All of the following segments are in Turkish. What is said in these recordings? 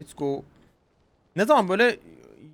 Let's go. Ne zaman böyle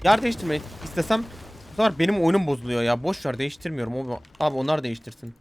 yer değiştirmek istesem bu sefer benim oyunum bozuluyor ya. Boş ver değiştirmiyorum. Abi, abi onlar değiştirsin.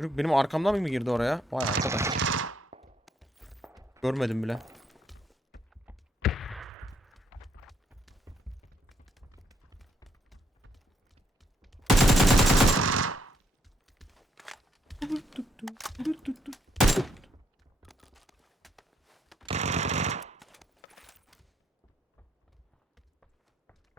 Benim arkamdan mı girdi oraya? Vay arkadaş. Görmedim bile.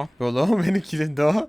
Ah be oğlum benim kilindi o.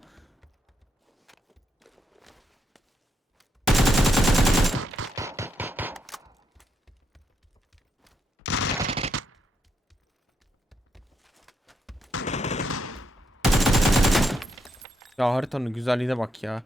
Ya haritanın güzelliğine bak ya.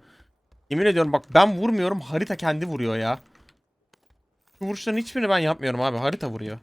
Yemin ediyorum bak ben vurmuyorum harita kendi vuruyor ya. Şu vuruşların hiçbirini ben yapmıyorum abi harita vuruyor.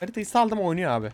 Haritayı saldım oynuyor abi.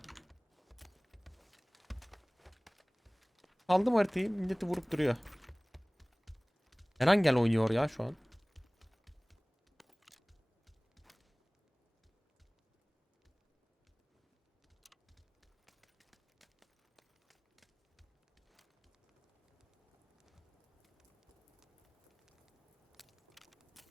Saldım haritayı milleti vurup duruyor. Erangel oynuyor ya şu an.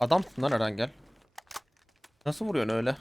Adamsın lan Erangel. Nasıl vuruyorsun öyle?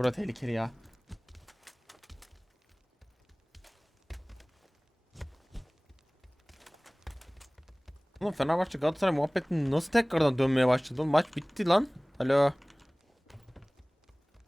Bura tehlikeli ya. Oğlum Fenerbahçe Galatasaray muhabbeti nasıl tekrardan dönmeye başladı? Maç bitti lan. Alo.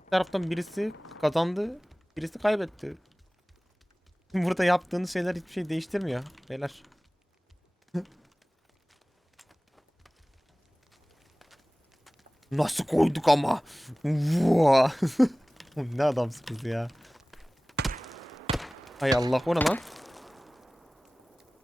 Bir taraftan birisi kazandı, birisi kaybetti. Burada yaptığınız şeyler hiçbir şey değiştirmiyor beyler. Nasıl koyduk ama? Ne adamsınız ya. Hay Allah o ne lan?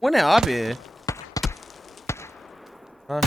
O ne abi? Ha.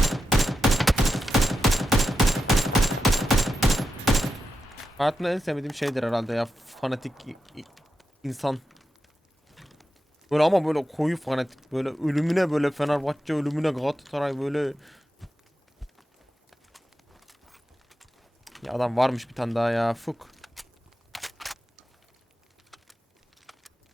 Hayatımda en sevmediğim şeydir herhalde ya. Fanatik insan. Böyle ama böyle koyu fanatik. Böyle ölümüne böyle Fenerbahçe ölümüne Galatasaray böyle. Ya adam varmış bir tane daha ya. Fuk.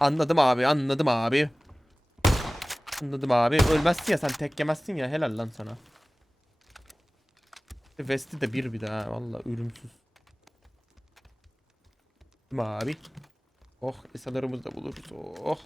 Anladım abi, anladım abi. Anladım abi. Ölmezsin ya sen tek yemezsin ya. Helal lan sana. Vesti de bir bir daha. Valla ölümsüz. Abi? Oh esalarımızı da buluruz. Oh.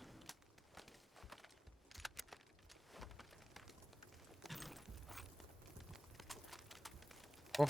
Oh.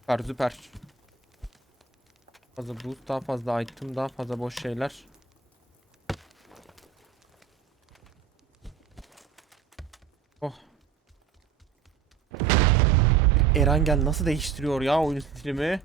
Süper süper. Fazla boost, daha fazla item, daha fazla boş şeyler. Oh. Erangel nasıl değiştiriyor ya oyun stilimi?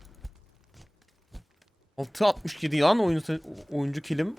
6.67 lan oyun oyuncu kilim.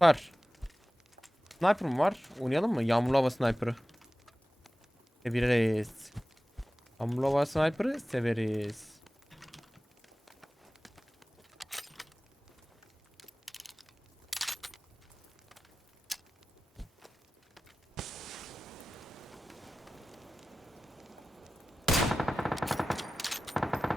Var. Sniper mı var? Oynayalım mı? Yağmurlu hava sniper'ı. Severiz. Yağmurlu hava sniper'ı severiz.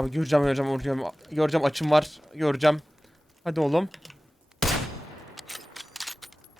Abi göreceğim göreceğim göreceğim. Göreceğim açım var. Göreceğim. Hadi oğlum.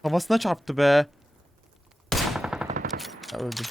Kafasına çarptı be. Ya öldüm.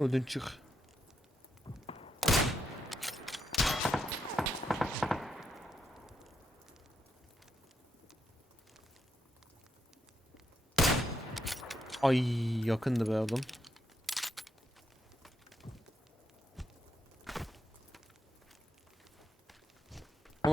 Öldün çık. Ay yakındı be oğlum.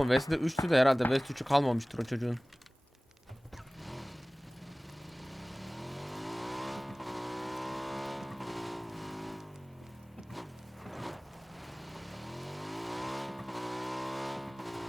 Oğlum West'de 3'tü de herhalde West 3'ü kalmamıştır o çocuğun.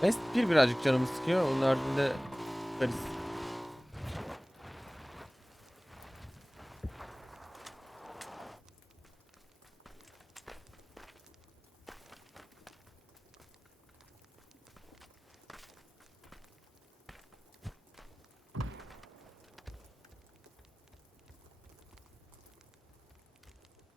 West 1 birazcık canımı sıkıyor. Onun ardında Paris.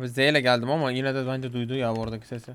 Abi Z ile geldim ama yine de bence duydu ya oradaki sesi.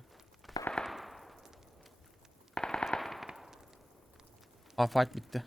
Aa fight bitti.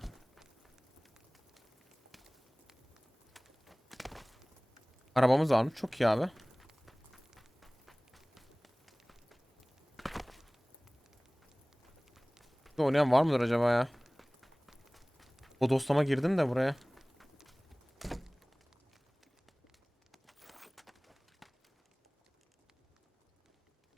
Arabamız var mı? Çok iyi abi. Oynayan var mıdır acaba ya? Bodoslama girdim de buraya.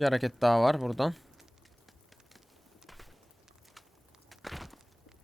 Bir hareket daha var buradan.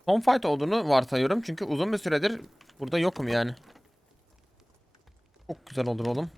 Son fight olduğunu varsayıyorum çünkü uzun bir süredir burada yokum yani. Çok güzel olur oğlum.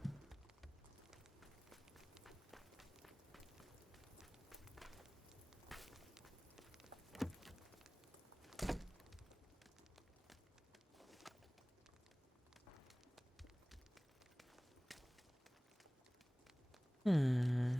Hmm.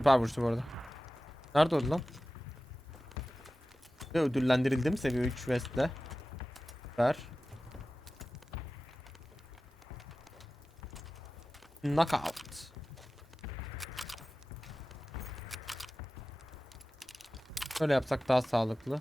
Süper vuruştu bu arada. Nerede oldu lan? Ve ödüllendirildim seviye 3 West'le. Süper. Knockout. Böyle yapsak daha sağlıklı.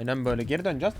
Aynen böyle geri döneceğiz.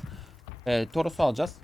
Ee, Toros'u alacağız.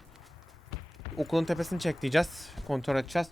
Okulun tepesini çekleyeceğiz. Kontrol edeceğiz.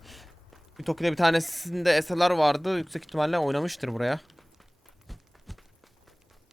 Bir Toki'de bir tanesinde SLR vardı. Yüksek ihtimalle oynamıştır buraya.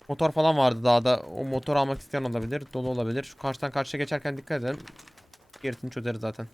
Motor falan vardı daha da. O motor almak isteyen olabilir. Dolu olabilir. Şu karşıdan karşıya geçerken dikkat edin. Gerisini çözeriz zaten.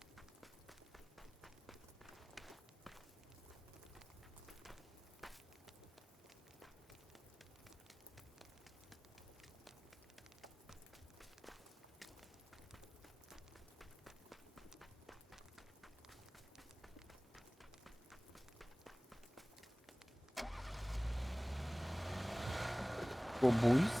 Go boys.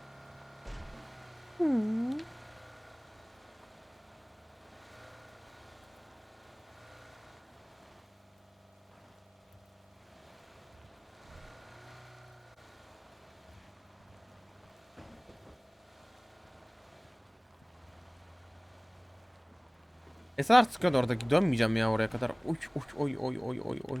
Eser sıkıyordu oradaki. Dönmeyeceğim ya oraya kadar. Oy oy oy oy oy oy oy.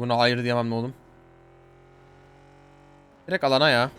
Buna hayır diyemem ne oğlum. Direkt alana ya.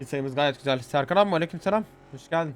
Bir gayet güzel. Serkan abi aleykümselam. Hoş geldin.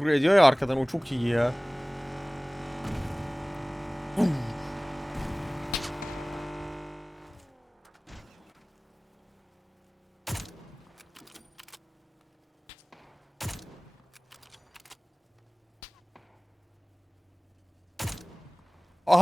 Vur ediyor ya arkadan o çok iyi ya.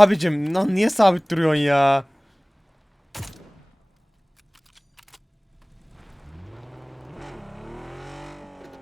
Abicim lan niye sabit duruyorsun ya?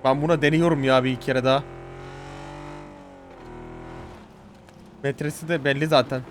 Ben buna deniyorum ya bir kere daha. Metresi de belli zaten.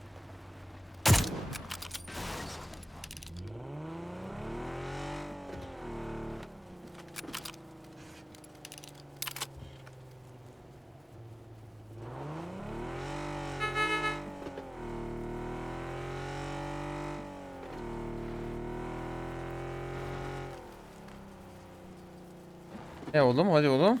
E oğlum hadi oğlum.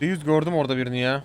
Yüz gördüm orada birini ya.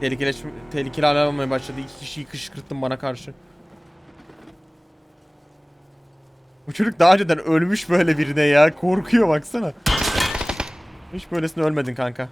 Tehlikeleşme, tehlikeli hale almaya başladı. İki kişiyi kışkırttım bana karşı. Bu çocuk daha önceden ölmüş böyle birine ya. Korkuyor baksana. Hiç böylesine ölmedin kanka.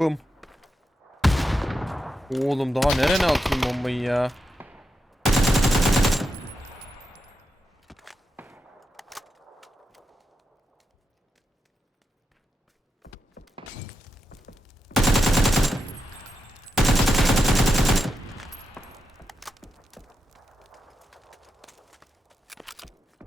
Bum. Oğlum daha nereye atayım bombayı ya?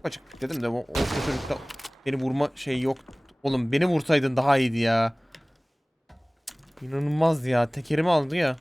Açık dedim de o, o, o çocukta beni vurma şey yok. Oğlum beni vursaydın daha iyiydi ya. İnanılmaz ya. Tekerimi aldı ya.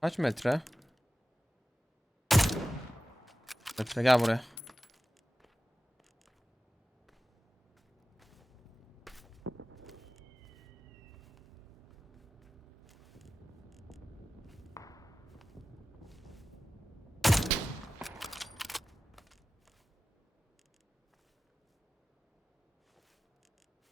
Kaç metre? Metre gel buraya.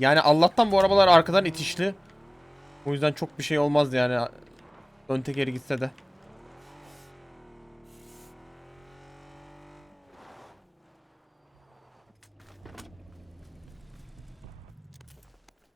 Yani Allah'tan bu arabalar arkadan itişli. O yüzden çok bir şey olmaz yani. Ön tekeri gitse de.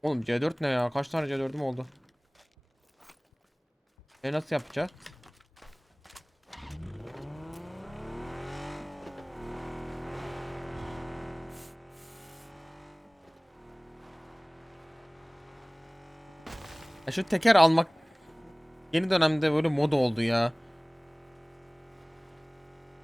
Oğlum C4 ne ya? Kaç tane C4'üm oldu? E nasıl yapacağız? Ya şu teker almak yeni dönemde böyle moda oldu ya.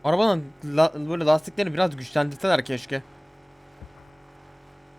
Arabanın la- böyle lastiklerini biraz güçlendirseler keşke.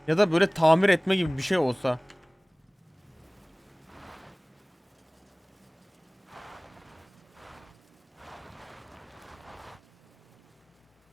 Ya da böyle tamir etme gibi bir şey olsa.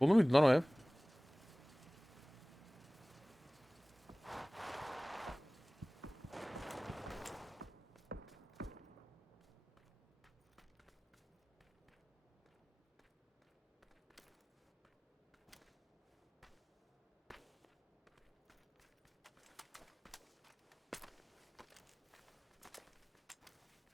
Dolu muydu lan o ev?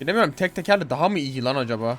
Bilemiyorum tek tekerle daha mı iyi lan acaba?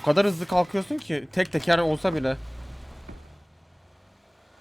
O kadar hızlı kalkıyorsun ki tek teker olsa bile.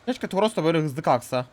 Keşke Toros da böyle hızlı kalksa.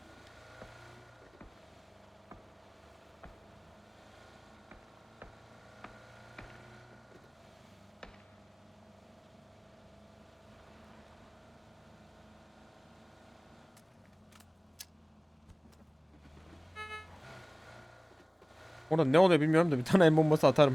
Orada ne oluyor bilmiyorum da bir tane el bombası atarım.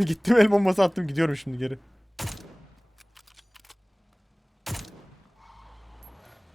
Gittim el bombası attım gidiyorum şimdi geri.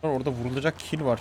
Orada vurulacak kill var.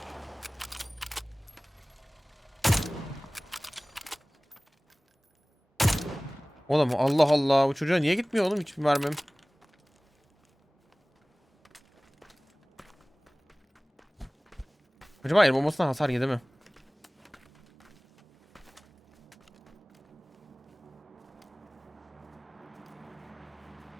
Oğlum Allah Allah bu çocuğa niye gitmiyor oğlum hiçbir mermim. Acaba el bombasına hasar yedi mi?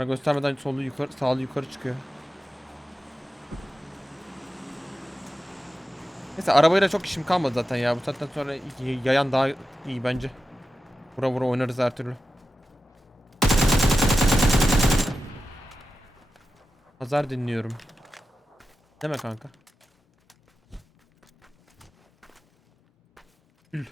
Bana göstermeden sollu yukarı sağlı yukarı çıkıyor. Neyse arabayla çok işim kalmadı zaten ya. Bu saatten sonra yayan daha iyi bence. Vura vura oynarız her türlü. Pazar dinliyorum. Deme kanka. Ül.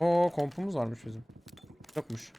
Oo kompumuz varmış bizim. Yokmuş.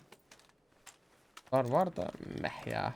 Var var da meh ya.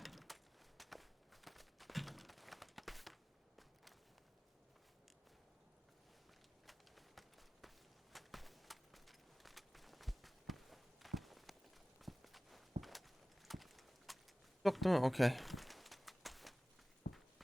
Yok değil mi? Okey.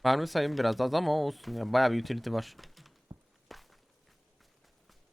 Mermi sayım biraz az ama olsun ya. Bayağı bir utility var.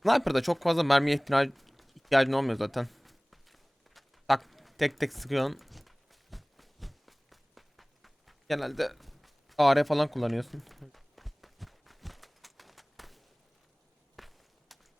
Sniper'da çok fazla mermiye ihtiyac ihtiyacın olmuyor zaten. Tak tek tek sıkıyorsun. Genelde AR falan kullanıyorsun.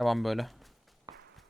Devam böyle.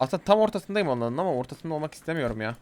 Aslında tam ortasındayım alanın ama ortasında olmak istemiyorum ya.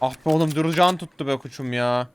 Ah be oğlum duracağın tuttu be kuçum ya.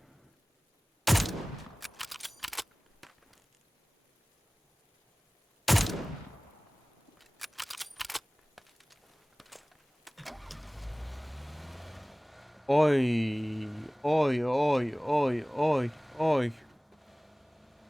Oy, oy, oy, oy, oy, oy.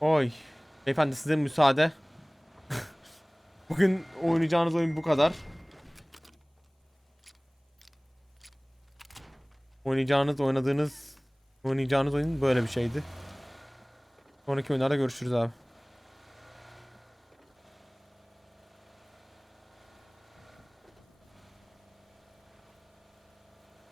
Oy. Beyefendi size müsaade. Bugün oynayacağınız oyun bu kadar. Oynayacağınız, oynadığınız, oynayacağınız oyun böyle bir şeydi. Sonraki oyunlarda görüşürüz abi.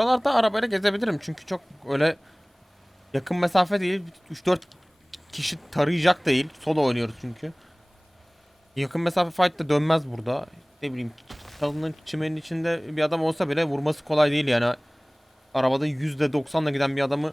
Buralarda arabayla gezebilirim çünkü çok öyle yakın mesafe değil. 3-4 kişi tarayacak değil. Solo oynuyoruz çünkü. Yakın mesafe fight da dönmez burada. Ne bileyim çalının çimenin içinde bir adam olsa bile vurması kolay değil yani. Arabada %90'la giden bir adamı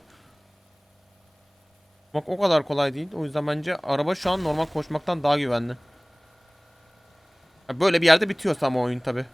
Bak o kadar kolay değil. O yüzden bence araba şu an normal koşmaktan daha güvenli. Böyle bir yerde bitiyorsa ama oyun tabi.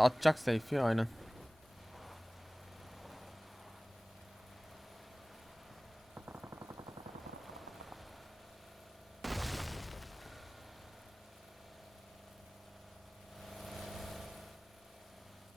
Atacak safe'i aynen.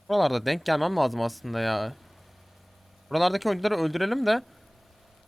Buralarda denk gelmem lazım aslında ya. Buralardaki oyuncuları öldürelim de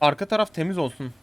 arka taraf temiz olsun.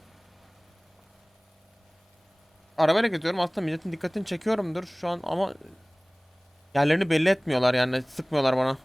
Arabayla gidiyorum aslında milletin dikkatini çekiyorumdur şu an ama yerlerini belli etmiyorlar yani sıkmıyorlar bana.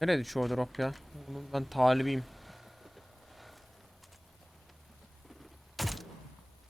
Nereye düşüyor drop ya? Oğlum ben talibiyim.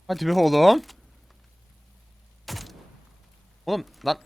Hadi be oğlum. Oğlum lan.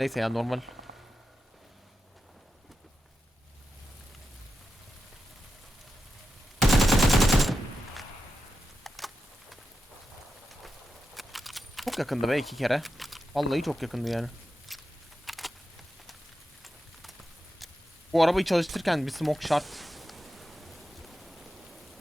Neyse ya normal. Yakındı be iki kere. Vallahi çok yakındı yani. Bu arabayı çalıştırırken bir smoke şart.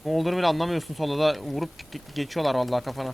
Ne olduğunu bile anlamıyorsun solda da vurup ge- geçiyorlar vallahi kafana.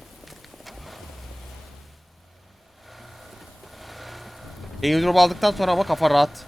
Airdrop aldıktan sonra ama kafa rahat.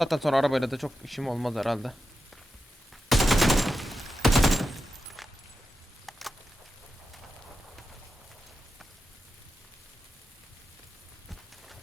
Zaten sonra arabayla da çok işim olmaz herhalde.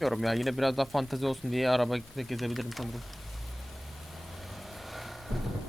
Diyorum ya yine biraz daha fantezi olsun diye arabayla gezebilirim sanırım.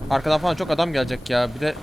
Arkadan falan çok adam gelecek ya. Bir de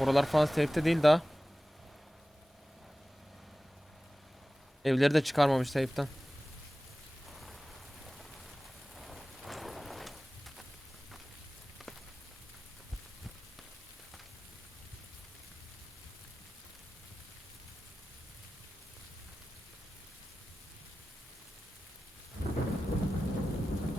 Oralar falan safe'te değil daha. Evleri de çıkarmamış safe'ten.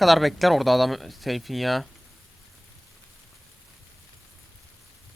Kadar bekler orada adam safe'in ya.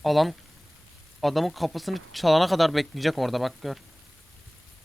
Alan adamın kapısını çalana kadar bekleyecek orada bak gör.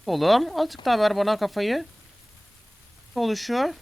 Oğlum azıcık daha ver bana kafayı. Ne oluşuyor?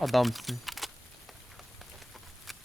Adamsın.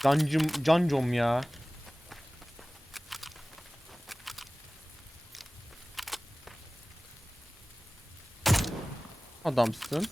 Cancım, cancom ya. Adamsın.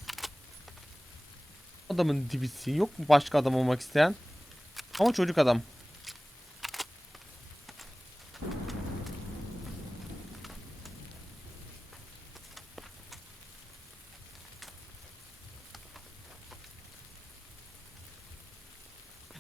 Adamın dibisi yok mu başka adam olmak isteyen? Ama çocuk adam.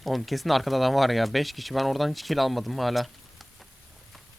Oğlum kesin arkada adam var ya. 5 kişi ben oradan hiç kill almadım hala.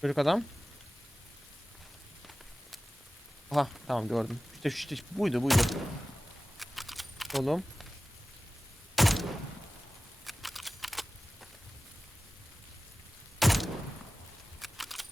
Çocuk adam. Aha tamam gördüm. İşte işte buydu buydu. Oğlum.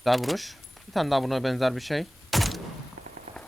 Güzel vuruş. Bir tane daha buna benzer bir şey.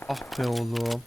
Ah be oğlum.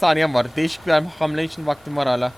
Saniyem var. Değişik bir hamle için vaktim var hala.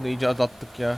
Sayısını iyice azalttık ya.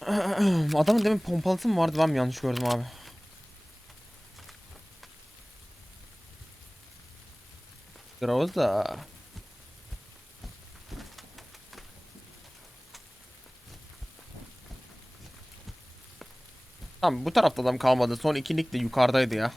Adamın demin pompalısı mı vardı mi yanlış gördüm abi. Groza. Tamam bu tarafta adam kalmadı. Son ikilik de yukarıdaydı ya.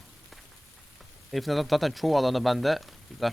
Herifin zaten- zaten çoğu alanı bende. Güzel.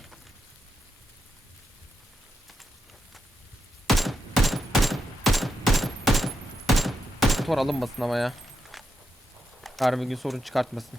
Motor alınmasın ama ya. Yarın bir gün sorun çıkartmasın.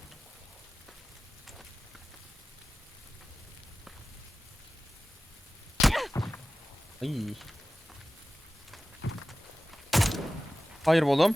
Ay. Hayır oğlum.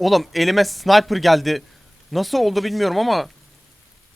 Oğlum elime sniper geldi. Nasıl oldu bilmiyorum ama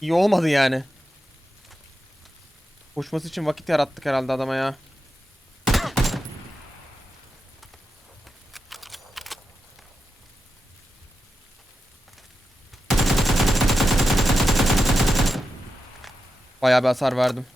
iyi olmadı yani. Koşması için vakit yarattık herhalde adama ya. Bayağı bir hasar verdim.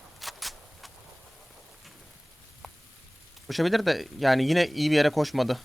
Koşabilir de yani yine iyi bir yere koşmadı.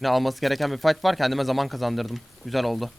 Yine alması gereken bir fight var. Kendime zaman kazandırdım. Güzel oldu.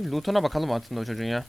Loot'una bakalım aslında o çocuğun ya.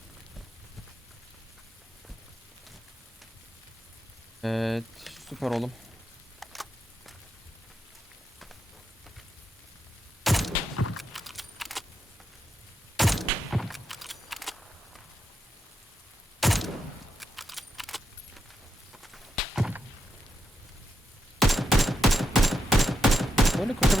Evet, süper oğlum.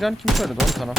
Koşabileceğini kim söyledi oğlum sana?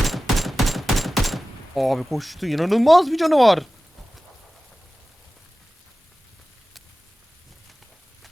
Abi koştu. inanılmaz bir canı var.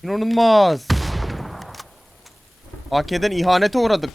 İnanılmaz. AK'den ihanete uğradık.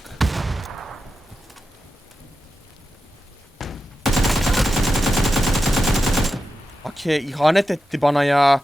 AK ihanet etti bana ya.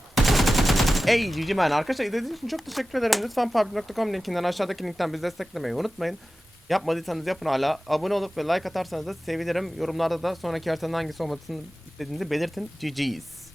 Ey cici man. Arkadaşlar izlediğiniz için çok teşekkür ederim. Lütfen public.com linkinden aşağıdaki linkten bizi desteklemeyi unutmayın. Yapmadıysanız yapın hala. Abone olup ve like atarsanız da sevinirim. Yorumlarda da sonraki haritanın hangisi olmasını istediğinizi belirtin. GG's.